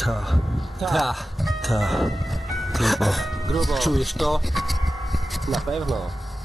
Ta, Ta, ta, grubo. grubo. Czujesz to? Na pewno.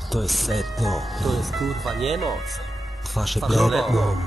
To jest sedno. To jest kurwa niemoc. Twarze godną.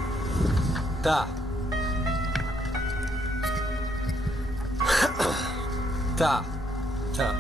Ta. Ta. Ta.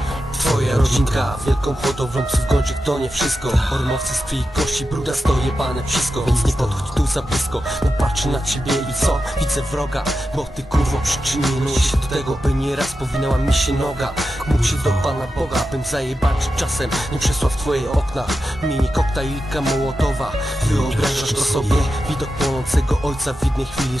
Twoja rodzinka, wielką hodowlą psów gończych to nie wszystko. Ormowcy z krwi kości, bruda stojebane wszystko. Więc nie podchodź tu za blisko, bo patrzy na ciebie i co? Widzę wroga, bo ty kurwo przyczyniłeś się do tego By nieraz powinęła mi się noga. Módl się do Pana Boga, bym zajebać czasem. Nie przesłał w twoje okna Mini koktajlika Mołotowa Wyobrażasz to sobie widok płonącego ojca W jednej chwili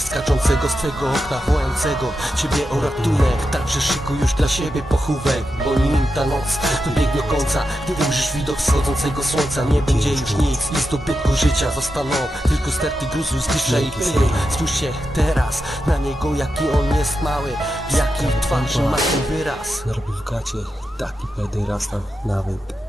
skaczącego z twego okna Wołającego ciebie o ratunek. Także szykuj już dla siebie pochówek Bo nim ta noc dobiegnie końca Gdy ujrzysz widok wschodzącego słońca. Nie będzie już nic i zdobytku życia Zostaną. Tylko sterty gruzu, zgliszcza i pyły Spójrzcie teraz na niego jaki on jest mały. Jaki twarzy ma ten wyraz. Gacie taki pederast tam nawet.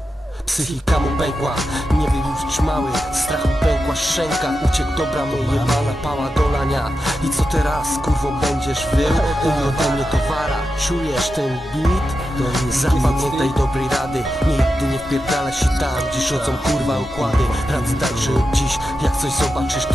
Psychika mu pękła, nie był już trzymały Strachu pękła szczęka, uciekł do bramy Jebana pała do lania I co teraz, kurwo, będziesz wył? I ode mnie towara, czujesz ten beat? Zapamiętaj dobrej rady. Nigdy nie wpierdala się tam, gdzie szodzą kurwa układy. Radzę także od dziś, jak coś zobaczysz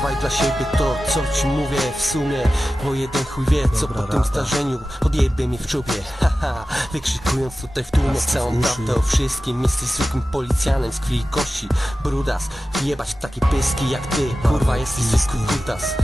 To zachowaj dla siebie to, co ci mówię w sumie. Bo jeden chuj wie, co Dobra po tym rada. zdarzeniu. Odjebie mnie w czubie, haha. Wykrzykując tutaj w tłumie całą prawdę o wszystkim. Jesteś zwykłym policjanem z krwi i kości. Brudas, jebać takie pyski jak ty. Kurwa, jesteś zwykły kutas.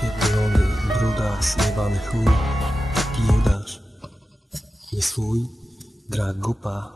Pierdolony, brudas, jebany chuj. Taki judasz. Nie swój, gra gupa.